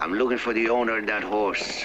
I'm looking for the owner of that horse.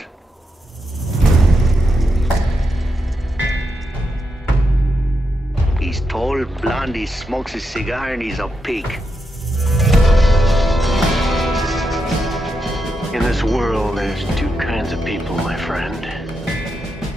He's tall, blonde, he smokes a cigar, and he's a pig. In this world, there's two kinds of people, my friend.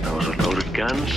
Those with loaded guns.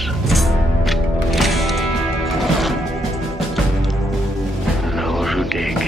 And those who dig.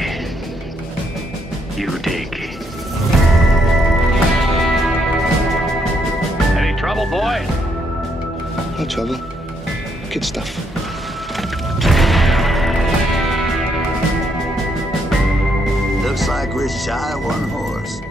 You dig. Any trouble, boy? No trouble. Kid stuff. Looks like we're shy of one horse.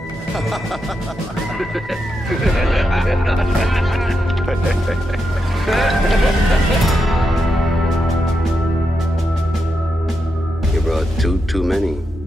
You brought two too many.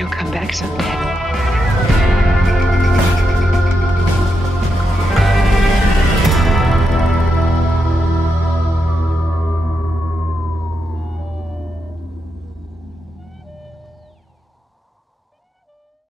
You'll come back someday.